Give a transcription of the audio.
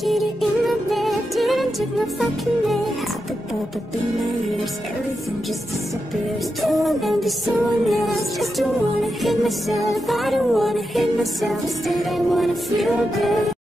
cheated in the bed, didn't take no fucking meds. Put the pop up in my ears, everything just disappears. Don't wanna be someone else, just don't wanna hit myself. I don't wanna hit myself, instead I wanna feel good.